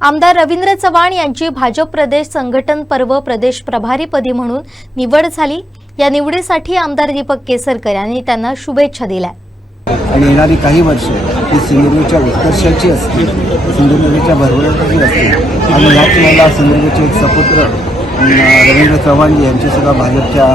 आमदार रवींद्र चव्हाण यांची भाजप प्रदेश संघटन पर्व प्रदेश प्रभारीपदी म्हणून निवड झाली. या निवडीसाठी आमदार दीपक केसरकर यांनी त्यांना शुभेच्छा दिल्या. आणि येणारी काही वर्ष ही सिंधुदुर्गच्या उत्कर्षाची असतील सिंधुदुर्गच्या भरभराटीची असतील. आणि याच वेळेला सिंधुदुर्गचे एक सपुत्र रवींद्र चव्हाण यांची सुद्धा भाजपच्या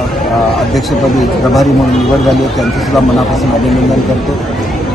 अध्यक्षपदी प्रभारी म्हणून निवड झाली आहे. त्यांचं सुद्धा मनापासून अभिनंदन करतो.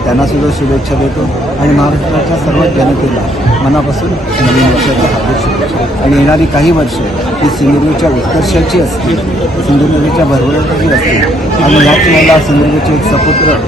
त्यांना सुद्धा शुभेच्छा देतो. आणि महाराष्ट्राच्या सर्व जनतेला मनापासून नवीन वर्षाच्या हार्दिक शुभेच्छा. आणि येणारी काही वर्ष ही सिंधुदुर्गच्या उत्कर्षाची असतील सिंधुदुर्गच्या भरभराटीची असतील. आणि याच वेळेला सिंधुदुर्गचे एक सपुत्र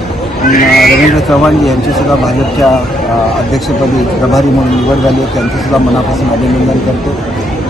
रवींद्र चव्हाण यांचीसुद्धा भाजपच्या अध्यक्षपदी प्रभारी म्हणून निवड झाली आहे. त्यांचंसुद्धा मनापासून अभिनंदन करतो.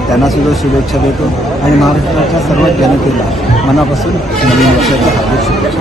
त्यांनासुद्धा शुभेच्छा देतो. आणि महाराष्ट्राच्या सर्व जनतेला मनापासून नवीन वर्षाच्या हार्दिक शुभेच्छा.